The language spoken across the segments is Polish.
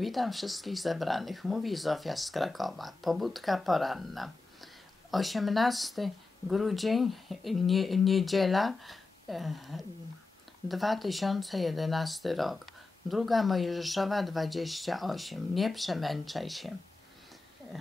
Witam wszystkich zebranych. Mówi Zofia z Krakowa. Pobudka poranna. 18 grudzień, nie, niedziela, e, 2011 rok. Druga Mojżeszowa 28. Nie przemęczaj się. E,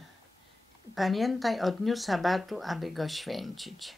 Pamiętaj o dniu sabatu, aby go święcić.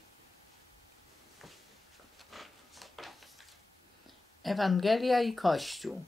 Ewangelia i Kościół.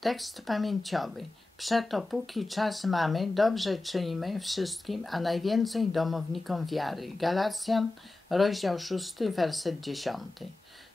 Tekst pamięciowy. Przeto póki czas mamy, dobrze czyńmy wszystkim, a najwięcej domownikom wiary. Galacjan, rozdział 6, werset 10.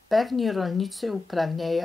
Pewni rolnicy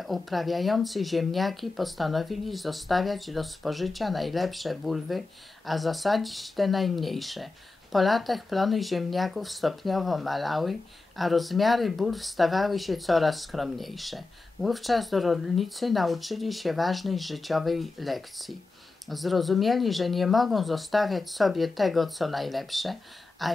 uprawiający ziemniaki postanowili zostawiać do spożycia najlepsze bulwy, a zasadzić te najmniejsze. Po latach plony ziemniaków stopniowo malały, a rozmiary bulw stawały się coraz skromniejsze. Wówczas rolnicy nauczyli się ważnej życiowej lekcji. Zrozumieli, że nie mogą zostawiać sobie tego, co najlepsze, a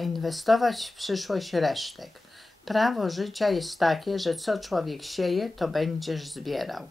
inwestować w przyszłość resztek. Prawo życia jest takie, że co człowiek sieje, to będziesz zbierał.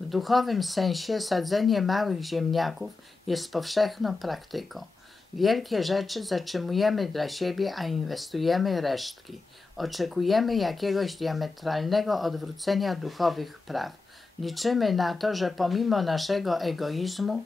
W duchowym sensie sadzenie małych ziemniaków jest powszechną praktyką. Wielkie rzeczy zatrzymujemy dla siebie, a inwestujemy resztki. Oczekujemy jakiegoś diametralnego odwrócenia duchowych praw. Liczymy na to, że pomimo naszego egoizmu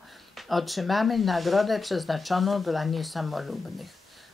otrzymamy nagrodę przeznaczoną dla niesamolubnych.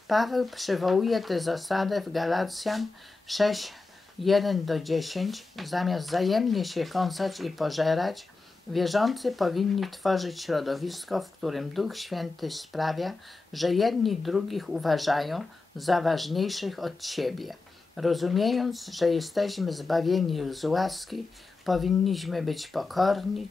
Paweł przywołuje tę zasadę w Galacjan 6, 1 do 10. Zamiast wzajemnie się kąsać i pożerać, wierzący powinni tworzyć środowisko, w którym Duch Święty sprawia, że jedni drugich uważają za ważniejszych od siebie. Rozumiejąc, że jesteśmy zbawieni z łaski, powinniśmy być pokorni,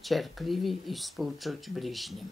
cierpliwi i współczuć bliźnim.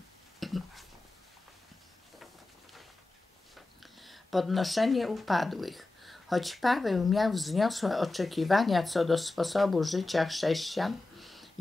Podnoszenie upadłych. Choć Paweł miał wzniosłe oczekiwania co do sposobu życia chrześcijan,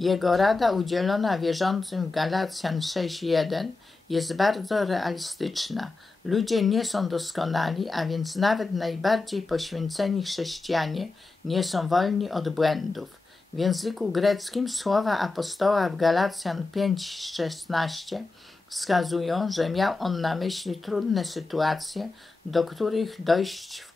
jego rada udzielona wierzącym w Galacjan 6.1 jest bardzo realistyczna. Ludzie nie są doskonali, a więc nawet najbardziej poświęceni chrześcijanie nie są wolni od błędów. W języku greckim słowa apostoła w Galacjan 5:16 wskazują, że miał on na myśli trudne sytuacje, do których dojść w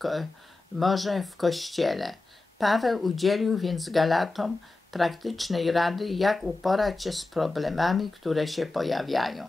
może w kościele. Paweł udzielił więc Galatom praktycznej rady, jak uporać się z problemami, które się pojawiają.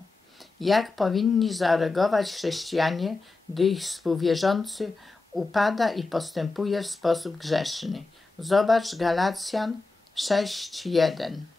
Jak powinni zareagować chrześcijanie, gdy ich współwierzący upada i postępuje w sposób grzeszny. Zobacz Galacjan 6:1.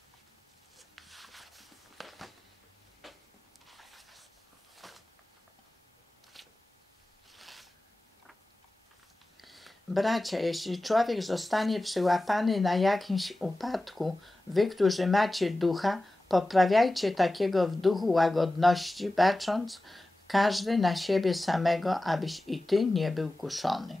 Bracia, jeśli człowiek zostanie przyłapany na jakimś upadku, wy, którzy macie ducha, poprawiajcie takiego w duchu łagodności, bacząc każdy na siebie samego, abyś i ty nie był kuszony.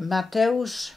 Mateusz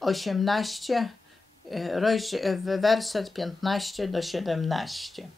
18, werset 15 do 17.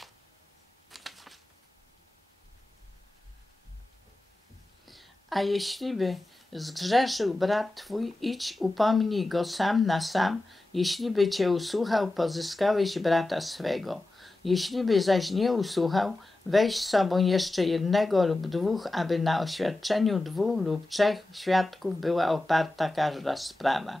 A jeśli by zgrzeszył brat twój, idź upomnij go sam na sam, jeśli by cię usłuchał, pozyskałeś brata swego. Jeśli by zaś nie usłuchał, weź z sobą jeszcze jednego lub dwóch, aby na oświadczeniu dwóch lub trzech świadków była oparta każda sprawa.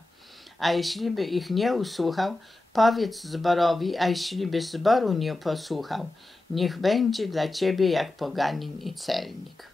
A jeśli by ich nie usłuchał, powiedz zborowi, a jeśli by zboru nie posłuchał, niech będzie dla ciebie jak poganin i celnik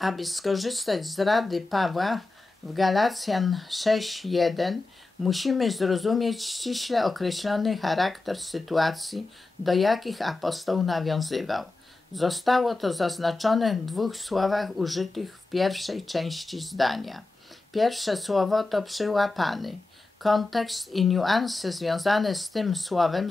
aby skorzystać z rady Pawła w Galacjan 6:1 musimy zrozumieć ściśle określony charakter sytuacji, do jakich apostoł nawiązywał. Zostało to zaznaczone w dwóch słowach użytych w pierwszej części zdania. Pierwsze słowo to przyłapany. Kontekst i niuanse związane z tym słowem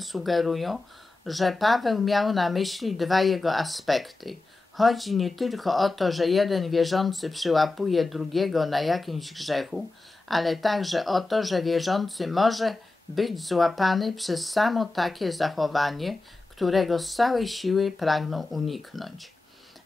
sugerują, że Paweł miał na myśli dwa jego aspekty – Chodzi nie tylko o to, że jeden wierzący przyłapuje drugiego na jakimś grzechu, ale także o to, że wierzący może być złapany przez samo takie zachowanie, którego z całej siły pragną uniknąć.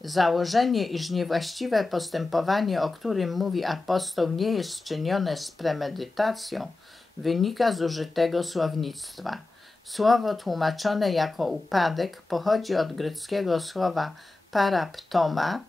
Założenie, iż niewłaściwe postępowanie, o którym mówi apostoł, nie jest czynione z premedytacją, wynika z użytego słownictwa. Słowo tłumaczone jako upadek pochodzi od greckiego słowa paraptoma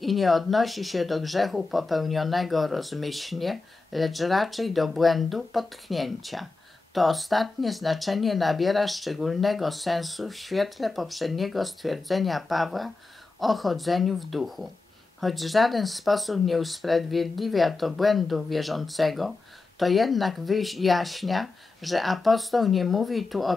i nie odnosi się do grzechu popełnionego rozmyślnie, lecz raczej do błędu potknięcia. To ostatnie znaczenie nabiera szczególnego sensu w świetle poprzedniego stwierdzenia Pawła o chodzeniu w duchu. Choć w żaden sposób nie usprawiedliwia to błędu wierzącego, to jednak wyjaśnia, że apostoł nie mówi tu o,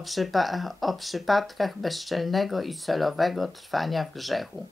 przypa o przypadkach bezczelnego i celowego trwania w grzechu.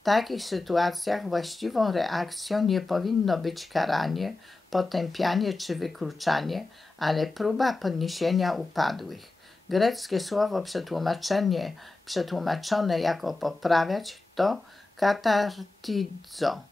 W takich sytuacjach właściwą reakcją nie powinno być karanie, potępianie czy wykluczanie, ale próba podniesienia upadłych. Greckie słowo przetłumaczenie, przetłumaczone jako poprawiać to katartizo,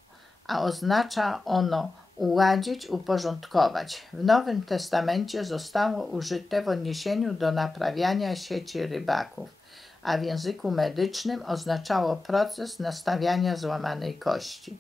a oznacza ono uładzić, uporządkować. W Nowym Testamencie zostało użyte w odniesieniu do naprawiania sieci rybaków, a w języku medycznym oznaczało proces nastawiania złamanej kości.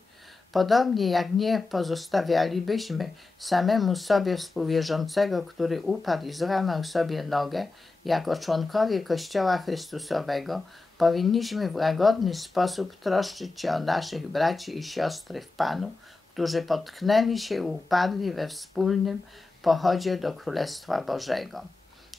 Podobnie jak nie pozostawialibyśmy samemu sobie współwierzącego, który upadł i złamał sobie nogę, jako członkowie Kościoła Chrystusowego, powinniśmy w łagodny sposób troszczyć się o naszych braci i siostry w Panu, którzy potknęli się i upadli we wspólnym pochodzie do Królestwa Bożego.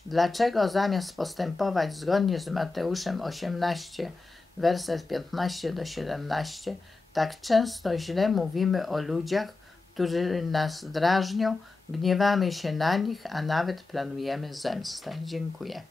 Dlaczego zamiast postępować zgodnie z Mateuszem 18, werset 15 do 17, tak często źle mówimy o ludziach, którzy nas drażnią, gniewamy się na nich, a nawet planujemy zemstę. Dziękuję.